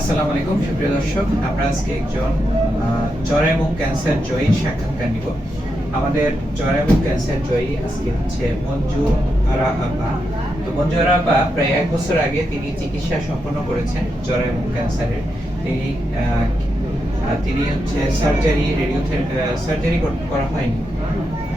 আসসালামু আলাইকুম, সুপ্রিয় দর্শক। আমরা আজকে একজন জরায়ুমুখ ক্যান্সার সাক্ষাৎকার নিব। আমাদের জরায়ুমুখ ক্যান্সার জয়ী আজকে হচ্ছে মঞ্জু তো মঞ্জু প্রায় এক বছর আগে তিনি চিকিৎসা সম্পন্ন করেছেন জরায়ুমুখ ক্যান্সারের। তিনি তিনি হচ্ছে সার্জারি রেডিও সার্জারি করা হয়নি।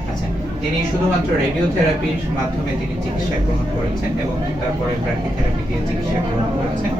আচ্ছা তিনি শুধুমাত্র রেডিওথেরাপির মাধ্যমে তিনি চিকিৎসা গ্রহণ করেছেন এবং তারপরে দিয়ে চিকিৎসা গ্রহণ করেছেন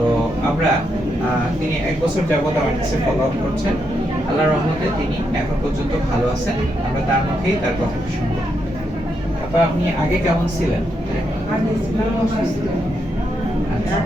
তো আমরা তিনি এক বছর যাবত আমার কাছে ফলো আপ করছেন। আল্লাহর রহমতে তিনি এখন পর্যন্ত ভালো আছেন। আমরা তার মুখেই তার কথা শুনব। আপা আপনি আগে কেমন ছিলেন? আগে ছিলাম অসুস্থ। আচ্ছা,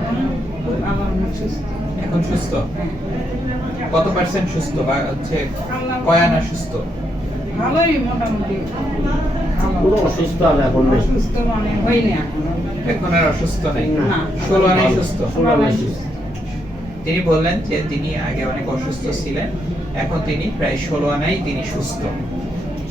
এখন সুস্থ। হ্যাঁ। কত পার্সেন্ট সুস্থ বা হচ্ছে আল্লাহ- কয় আনা সুস্থ? ভালোই মোটামুটি পুরো অসুস্থ আর এখন অসুস্থ মানে হয়নি এখনও। এখন আর অসুস্থ নেই। না। ষোলো আনাই সুস্থ। তিনি বললেন যে তিনি আগে অনেক অসুস্থ ছিলেন এখন তিনি প্রায় ষোলো আনাই তিনি সুস্থ।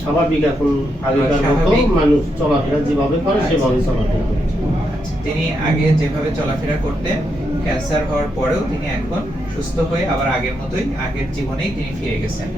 স্বাভাবিক এখন আগেকার মতো মানুষ চলাফেরা যেভাবে করে সেভাবে চলাফেরা করছে আচ্ছা, তিনি আগে যেভাবে চলাফেরা করতেন ক্যান্সার হওয়ার পরেও তিনি এখন সুস্থ হয়ে আবার আগের মতোই আগের জীবনেই তিনি ফিরে গেছেন।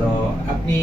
তো আপনি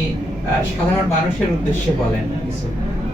সাধারণ মানুষের উদ্দেশ্যে বলেন কিছু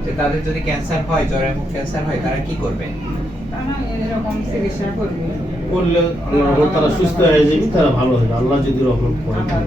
যে তাদের যদি ক্যান্সার হয় ক্যান্সার হয় তারা কি করবে? করলে আল্লাহ তারা সুস্থ হয়ে যাবে তারা ভালো হবে। আল্লাহ যদি রহমত করে আবার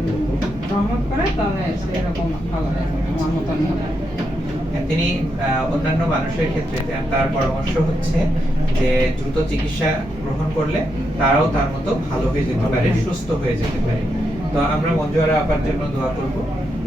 রহমত করে তবে এরকম ভালো হবে তিনি অন্যান্য মানুষের ক্ষেত্রে তার পরামর্শ হচ্ছে যে দ্রুত চিকিৎসা গ্রহণ করলে তারাও তার মতো ভালো হয়ে যেতে পারে সুস্থ হয়ে যেতে পারে। তো আমরা মঞ্জুয়ারা আপার জন্য দোয়া করব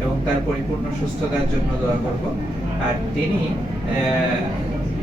এবং তার পরিপূর্ণ সুস্থতার জন্য দোয়া করব। আর তিনি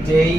যেই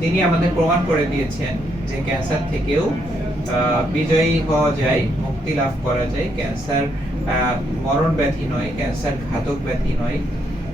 তিনি আমাদের প্রমাণ করে দিয়েছেন যে ক্যান্সার থেকেও বিজয়ী হওয়া যায়, মুক্তি লাভ করা যায়। ক্যান্সার মরণ ব্যাধি নয়, ক্যান্সার ঘাতক ব্যাধি নয়,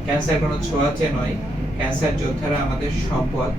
ক্যান্সার কোনো ছোঁয়াচে নয়, ক্যান্সার যোদ্ধারা আমাদের সম্পদ।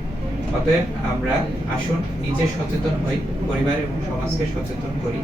অতএব আমরা আসুন, নিজে সচেতন হই, পরিবার এবং সমাজকে সচেতন করি।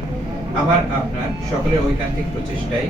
আমার আপনার সকলের ঐকান্তিক প্রচেষ্টায়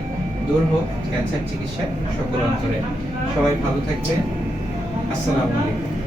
দূর হোক ক্যান্সার চিকিৎসা সকল অঞ্চলে সবাই ভালো থাকবেন। আসসালামু আলাইকুম।